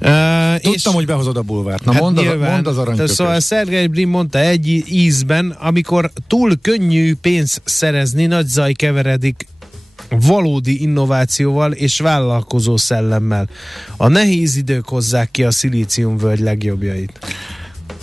Uh, Tudtam, hogy behozod a bulvárt. Na hát mondd, nyilván, mondd az aranyköpést. Szóval Szergej Brin mondta egy ízben, amikor túl könnyű pénzt szerezni, nagy zaj keveredik valódi innovációval és vállalkozó szellemmel. A nehéz idők hozzák ki a szilíciumvölgy legjobbjait.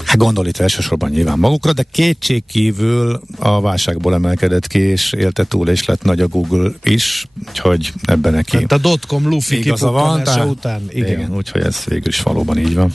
Hát gondol itt elsősorban nyilván magukra, de kétség kívül a válságból emelkedett ki, és élte túl, és lett nagy a Google is, úgyhogy ebben neki. Hát a dotcom lufi van, tehát, után. Igen. igen, úgyhogy ez végül is valóban így van.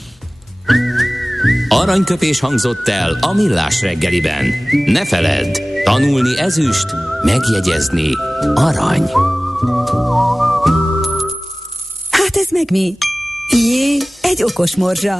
Aranyköpés hangzott el a millás reggeliben. Ne feledd, tanulni ezüst, megjegyezni arany. Hát ez meg mi? Jé, egy okos morzsa.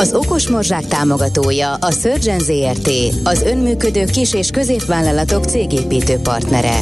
Az Okos Morzsák támogatója a Surgeon ZRT, az önműködő kis- és középvállalatok cégépítő partnere.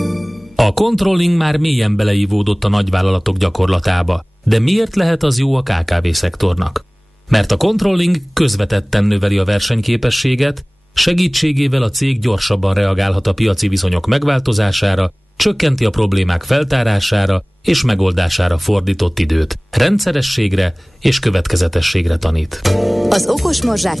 A controlling már mélyen beleívódott a nagyvállalatok gyakorlatába. De miért lehet az jó a KKV szektornak? Mert a controlling közvetetten növeli a versenyképességet, segítségével a cég gyorsabban reagálhat a piaci viszonyok megváltozására, csökkenti a problémák feltárására és megoldására fordított időt, rendszerességre és következetességre tanít. Az Okos Morzsák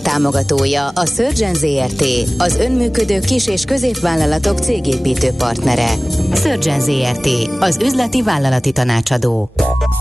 támogatója a Surgeon ZRT, az önműködő kis- és középvállalatok cégépítő partnere. Surgeon ZRT, az üzleti vállalati tanácsadó.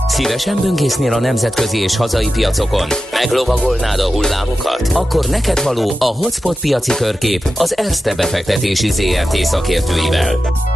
Szívesen böngésznél a nemzetközi és hazai piacokon? Meglovagolnád a hullámokat? Akkor neked való a Hotspot piaci körkép az Erste befektetési ZRT szakértőivel.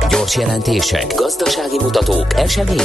Gyors jelentések, gazdasági mutatók, események.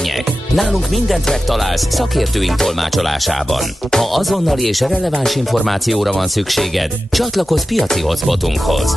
Nálunk mindent megtalálsz szakértőink tolmácsolásában. Ha azonnali és releváns információra van szükséged, csatlakozz piaci hotspotunkhoz.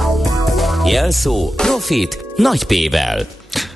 Jelszó Profit nagy P-vel.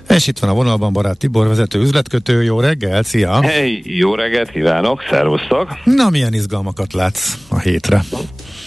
És itt van a vonalban barát Tibor, vezető üzletkötő. Jó reggel, szia! Hey, jó reggelt kívánok, szervusztok! Na, milyen izgalmakat látsz a hétre?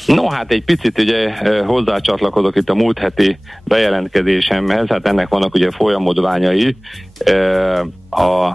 No, hát egy picit ugye hozzácsatlakozok itt a múlt heti bejelentkezésemhez, hát ennek vannak ugye folyamodványai. A,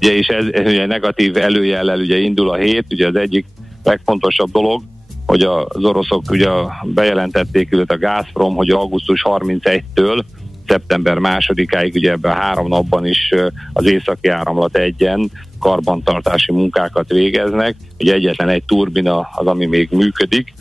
ugye, és ez, ez ugye negatív előjellel ugye indul a hét, ugye az egyik legfontosabb dolog, hogy az oroszok ugye bejelentették, illetve a Gazprom, hogy augusztus 31-től szeptember másodikáig, ugye ebben a három napban is az északi áramlat egyen karbantartási munkákat végeznek. Ugye egyetlen egy turbina az, ami még működik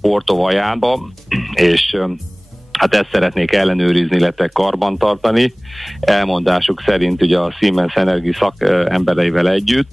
Porto Vajába, és hát ezt szeretnék ellenőrizni, illetve karbantartani. Elmondásuk szerint ugye a Siemens Energy szakembereivel együtt,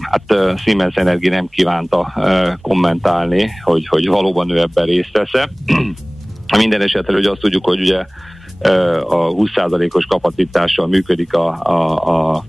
Hát Siemens Energy nem kívánta kommentálni, hogy, hogy valóban ő ebben részt vesz minden esetre ugye azt tudjuk, hogy ugye a 20%-os kapacitással működik a, a, a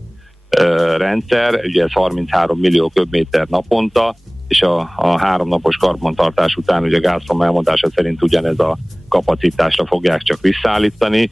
rendszer, ugye ez 33 millió köbméter naponta, és a, a három napos karbantartás után ugye a Gazprom elmondása szerint ugyanez a kapacitásra fogják csak visszaállítani.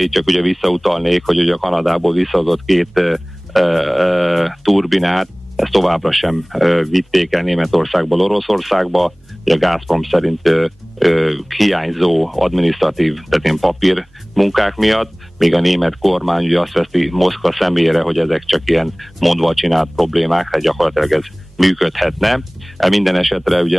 Itt csak ugye visszautalnék, hogy ugye a Kanadából visszahozott két e, e, turbinát, ezt továbbra sem e, vitték el Németországból Oroszországba, a Gazprom szerint ö, ö, hiányzó administratív, tehát ilyen papír munkák miatt, míg a német kormány ugye azt veszi Moszkva személyre, hogy ezek csak ilyen mondva csinált problémák, hát gyakorlatilag ez működhetne. E minden esetre ugye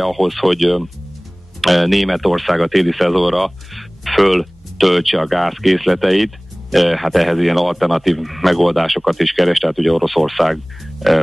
ahhoz, hogy Németország a téli szezonra föl töltse a gázkészleteit, hát ehhez ilyen alternatív megoldásokat is keres, tehát ugye Oroszország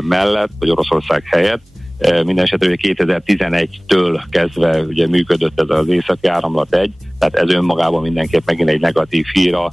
mellett, vagy Oroszország helyett. Mindenesetre ugye 2011-től kezdve ugye működött ez az északi áramlat egy, tehát ez önmagában mindenképp megint egy negatív hír a,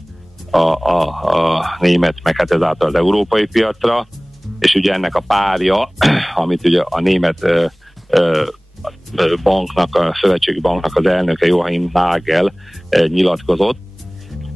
a, a, a német, meg hát ezáltal az európai piacra, és ugye ennek a párja, amit ugye a német ö, ö, banknak, a szövetségi banknak az elnöke Joachim Nagel nyilatkozott,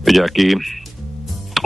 ugye aki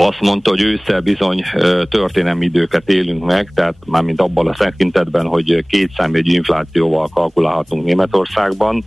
azt mondta, hogy ősszel bizony történelmi időket élünk meg, tehát már mint abban a tekintetben, hogy két számjegyű inflációval kalkulálhatunk Németországban.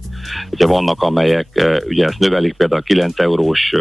Ugye vannak, amelyek ugye ezt növelik, például a 9 eurós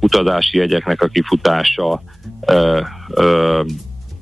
utazási jegyeknek a kifutása,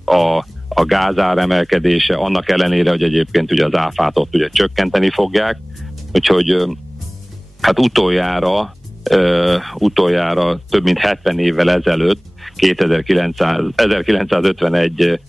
a a gázár emelkedése, annak ellenére, hogy egyébként ugye az áfát ott ugye csökkenteni fogják, úgyhogy hát utoljára, uh, utoljára több mint 70 évvel ezelőtt 2900, 1951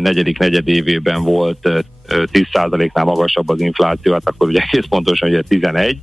negyedik negyedévében volt 10%-nál magasabb az infláció, hát akkor ugye egész pontosan ugye 11,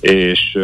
és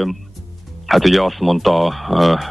hát ugye azt mondta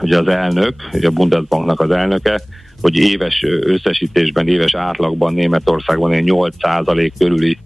ugye az elnök, ugye a Bundesbanknak az elnöke, hogy éves összesítésben, éves átlagban Németországban egy 8% körüli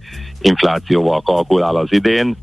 inflációval kalkulál az idén,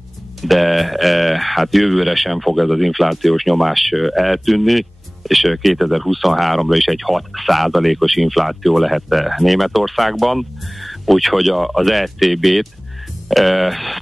de e, hát jövőre sem fog ez az inflációs nyomás eltűnni, és 2023-ra is egy 6%-os infláció lehet Németországban, úgyhogy a, az ECB-t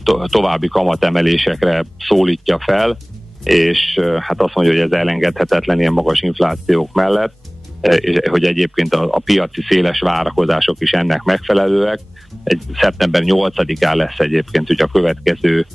to, további kamatemelésekre szólítja fel, és hát azt mondja, hogy ez elengedhetetlen ilyen magas inflációk mellett, és hogy egyébként a, a piaci széles várakozások is ennek megfelelőek. Egy szeptember 8-án lesz egyébként ugye a következő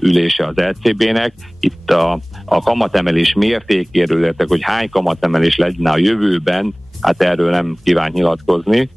ülése az LCB-nek. Itt a, a kamatemelés mértékéről, illetve hogy hány kamatemelés legyen a jövőben, hát erről nem kíván nyilatkozni.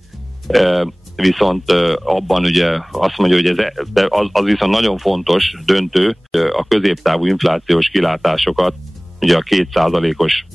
Viszont abban ugye azt mondja, hogy ez, de az, az viszont nagyon fontos, döntő, a középtávú inflációs kilátásokat, ugye a kétszázalékos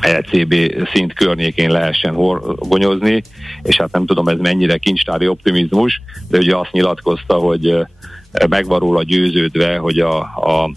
ECB szint környékén lehessen horgonyozni, és hát nem tudom ez mennyire kincstári optimizmus, de ugye azt nyilatkozta, hogy megvan róla győződve, hogy a, a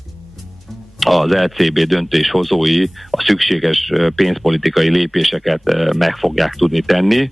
az LCB döntéshozói a szükséges pénzpolitikai lépéseket meg fogják tudni tenni.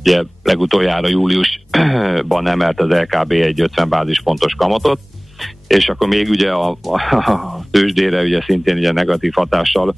Ugye legutoljára júliusban emelt az LKB egy 50 bázispontos kamatot, és akkor még ugye a, a tőzsdére ugye szintén ugye negatív hatással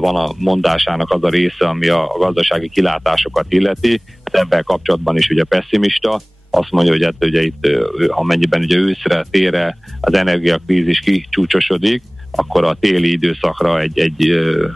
van a mondásának az a része, ami a, gazdasági kilátásokat illeti. Ebben kapcsolatban is ugye pessimista, azt mondja, hogy hát ugye itt, amennyiben ugye őszre, tére az energiakrízis kicsúcsosodik, akkor a téli időszakra egy, egy ö,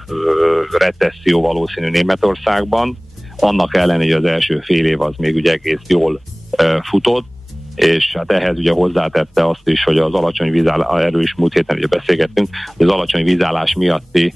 recesszió valószínű Németországban. Annak ellenére, hogy az első fél év az még ugye egész jól ö, futott, és hát ehhez ugye hozzátette azt is, hogy az alacsony vízállás, erről is múlt héten ugye beszélgettünk, hogy az alacsony vízállás miatti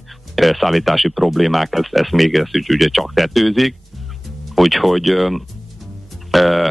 szállítási problémák, ezt, ezt még ezt ugye csak tetőzik, úgyhogy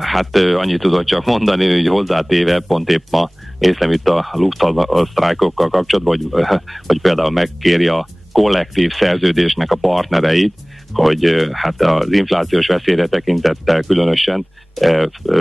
hát annyit tudok csak mondani, hogy hozzátéve pont épp ma észlem itt a Lufthansa sztrájkokkal kapcsolatban, hogy, hogy például megkéri a kollektív szerződésnek a partnereit, hogy hát az inflációs veszélyre tekintettel különösen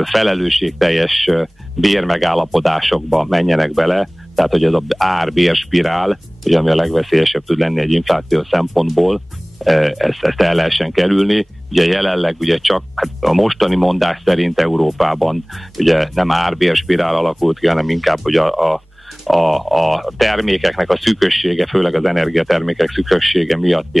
felelősségteljes bérmegállapodásokba menjenek bele, tehát hogy ez az ár-bérspirál, ugye, ami a legveszélyesebb tud lenni egy infláció szempontból, ezt, ezt el lehessen kerülni. Ugye jelenleg ugye csak hát a mostani mondás szerint Európában ugye nem árbérspirál alakult ki, hanem inkább hogy a, a a, a termékeknek a szükössége, főleg az energiatermékek szükössége miatti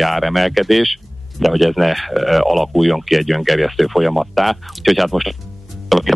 áremelkedés, de hogy ez ne alakuljon ki egy öngerjesztő folyamattá. Úgyhogy hát most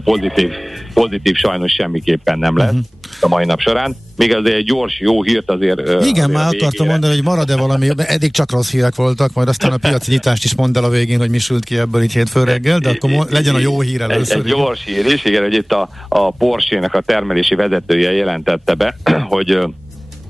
pozitív, pozitív sajnos semmiképpen nem lesz uh-huh. a mai nap során. Még azért egy gyors, jó hírt azért... Igen, azért már akartam mondani, hogy marad-e valami, eddig csak rossz hírek voltak, majd aztán a piaci nyitást is mondd el a végén, hogy mi sült ki ebből itt hétfő reggel, de akkor legyen a jó hír először. Egy, egy gyors hír is, igen, hogy itt a, a Porsche-nek a termelési vezetője jelentette be, hogy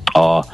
a,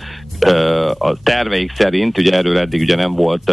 a terveik szerint, ugye erről eddig ugye nem volt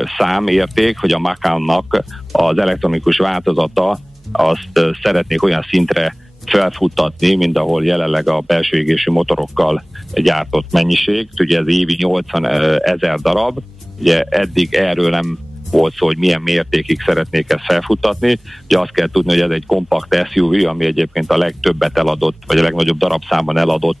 számérték, hogy a Macannak az elektronikus változata azt szeretnék olyan szintre felfuttatni, mint ahol jelenleg a belső égésű motorokkal gyártott mennyiség. Ugye ez évi 80 ezer darab, ugye eddig erről nem volt szó, hogy milyen mértékig szeretnék ezt felfuttatni. Ugye azt kell tudni, hogy ez egy kompakt SUV, ami egyébként a legtöbbet eladott, vagy a legnagyobb darabszámban eladott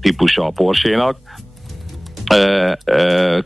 típusa a Porsche-nak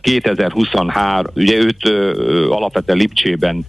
2023, ugye őt alapvetően Lipcsében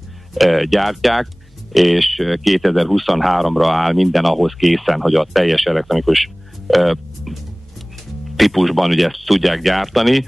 gyártják, és 2023-ra áll minden ahhoz készen, hogy a teljes elektronikus típusban ugye ezt tudják gyártani,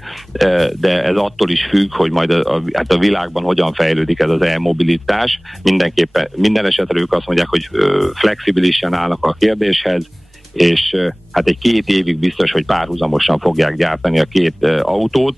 de ez attól is függ, hogy majd a, a, hát a világban hogyan fejlődik ez az e-mobilitás. Mindenképpen, minden esetre ők azt mondják, hogy flexibilisen állnak a kérdéshez, és hát egy két évig biztos, hogy párhuzamosan fogják gyártani a két autót,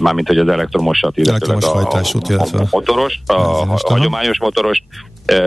mármint hogy az elektromosat, illetve a, a, a, a motoros, a, a hagyományos motoros,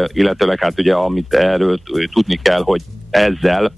illetőleg hát ugye amit erről tudni kell, hogy ezzel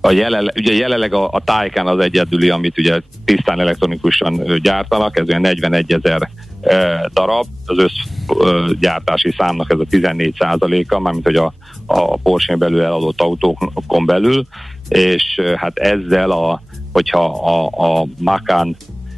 a jelenleg, ugye jelenleg a, a Taycan az egyedüli, amit ugye tisztán elektronikusan gyártanak, ez olyan 41 ezer e, darab, az összgyártási számnak ez a 14 százaléka, mármint hogy a, a Porsche belül eladott autókon belül, és hát ezzel, a, hogyha a, a Macan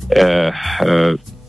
e, e,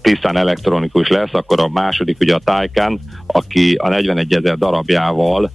tisztán elektronikus lesz, akkor a második ugye a Taycan, aki a 41 ezer darabjával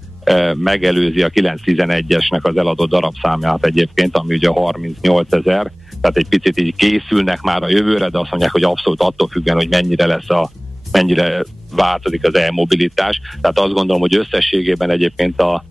megelőzi a 911-esnek az eladott darabszámját egyébként, ami ugye 38 ezer, tehát egy picit így készülnek már a jövőre, de azt mondják, hogy abszolút attól függen, hogy mennyire lesz a mennyire változik az e-mobilitás. Tehát azt gondolom, hogy összességében egyébként a,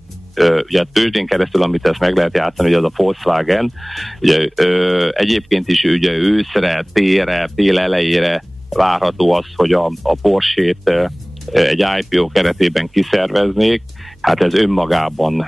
ugye a tőzsdén keresztül, amit ezt meg lehet játszani, ugye az a Volkswagen, ugye ö, egyébként is ugye őszre, térre, tél elejére várható az, hogy a, a Porsche-t egy IPO keretében kiszerveznék, hát ez önmagában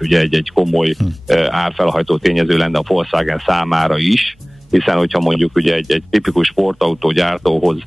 ugye egy, egy komoly hm. árfelhajtó tényező lenne a Volkswagen számára is, hiszen hogyha mondjuk ugye egy, egy tipikus sportautó gyártóhoz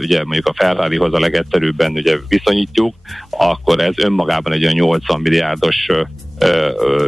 ugye mondjuk a Ferrarihoz a legegyszerűbben ugye viszonyítjuk, akkor ez önmagában egy olyan 80 milliárdos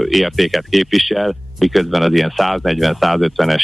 értéket képvisel, miközben az ilyen 140-150-es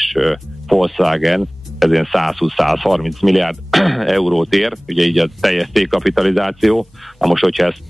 Volkswagen ez ilyen 120-130 milliárd eurót ér, ugye így a teljes kapitalizáció. Na most, hogyha ezt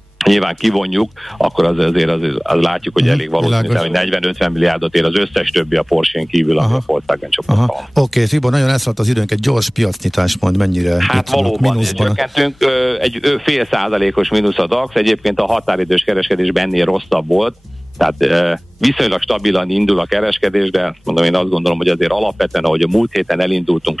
nyilván kivonjuk, akkor az azért az, az látjuk, hogy mhm, elég valószínű, hogy 40-50 milliárdot ér az összes többi a Porsche-n kívül, ami a Volkswagen csoport Oké, okay, Tibor, nagyon elszállt az időnk, egy gyors piacnyitás mond, mennyire Hát valóban, csökkentünk, egy fél százalékos mínusz a DAX, egyébként a határidős kereskedésben ennél rosszabb volt, tehát viszonylag stabilan indul a kereskedés, de mondom, én azt gondolom, hogy azért alapvetően, ahogy a múlt héten elindultunk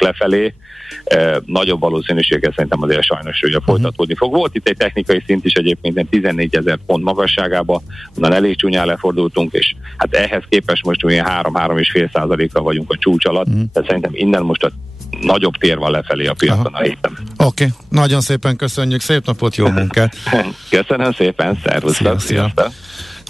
lefelé, nagyobb valószínűséggel szerintem azért sajnos, hogy a mhm. folytatódni fog. Volt itt egy technikai szint is egyébként 14 ezer pont magasságába, onnan elég csúnyán lefordultunk, és hát ehhez képest most olyan 3-3,5 százalékkal vagyunk a csúcs alatt, tehát szerintem innen most a nagyobb tér van lefelé a piacon a héten. Oké, okay. nagyon szépen köszönjük, szép napot, jó munkát! Köszönöm szépen, szervusztok, sziasztok!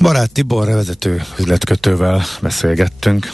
Barát Tibor vezető üzletkötővel beszélgettünk.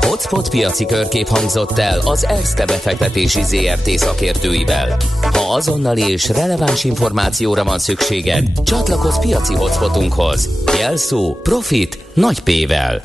Hotspot piaci körkép hangzott el az ESZTE befektetési ZRT szakértőivel. Ha azonnali és releváns információra van szükséged, csatlakozz piaci hotspotunkhoz. Jelszó Profit nagy P-vel.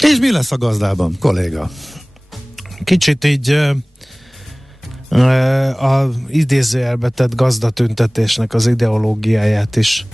És mi lesz a gazdában, kolléga? Kicsit így a idézőjelbe tett gazdatüntetésnek az ideológiáját is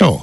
oh.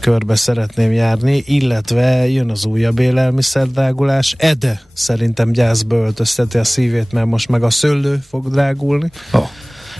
körbe szeretném járni, illetve jön az újabb élelmiszerdrágulás. Ede szerintem gyászba öltözteti a szívét, mert most meg a szőlő fog drágulni. Oh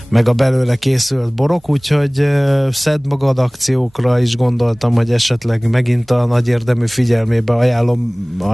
meg a belőle készült borok, úgyhogy szed magad akciókra is gondoltam, hogy esetleg megint a nagy érdemű figyelmébe ajánlom, a,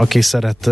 aki szeret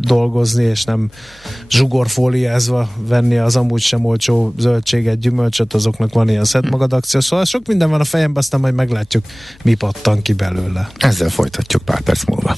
dolgozni, és nem zsugorfóliázva venni az amúgy sem olcsó zöldséget, gyümölcsöt, azoknak van ilyen szed magad akció. Szóval sok minden van a fejemben, aztán majd meglátjuk, mi pattan ki belőle. Ezzel folytatjuk pár perc múlva.